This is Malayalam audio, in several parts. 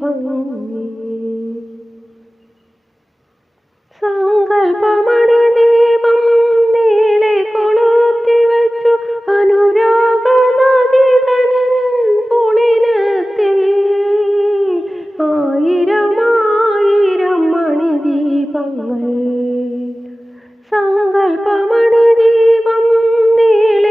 Pangi.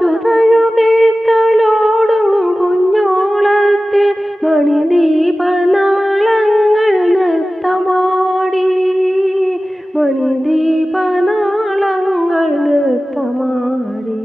ഇളങ്കാറ്റു കുഞ്ഞോളത്തിൽ മണിദീപനാളങ്ങൾ നൃത്തമാടി. മണിദീപനാളങ്ങൾ നൃത്തമാടി.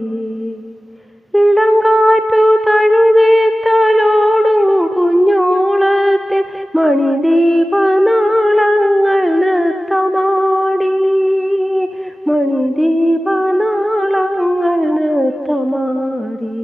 ഇളങ്കാറ്റു തഴുകേത്തലോടും കുഞ്ഞോളത്തിൽ മണിദീപനാളങ്ങൾ നൃത്തമാടി. മണിദീപനാളങ്ങൾ നൃത്തമാടി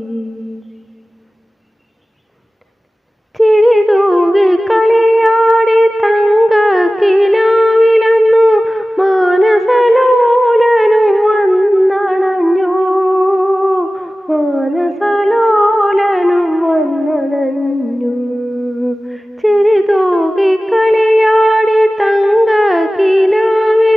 ചിരിതൂകി കളിയാടി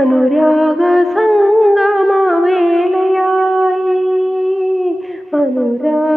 അനുരാഗ സംഗമവേളയായി. അനുരാഗ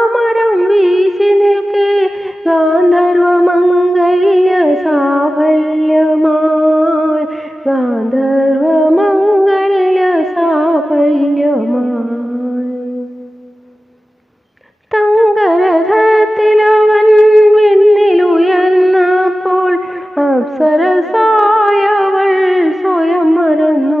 അപ്സരസായവൾ സ്വയം മറന്നു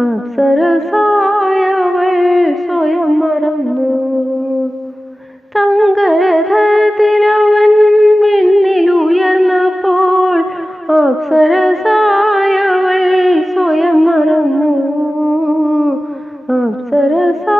അപ്സരസായവൾ സ്വയം മറന്നു തങ്കരഥത്തിലവൻ വിണ്ണിലുയർന്നപ്പോൾ അപ്സരസായവൾ സ്വയം മറന്നു അപ്സരസായവൾ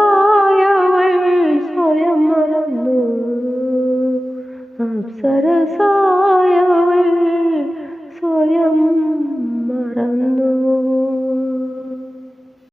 സ്വയം മറന്നു അപ്സരസാ സ്വയം മറന്നു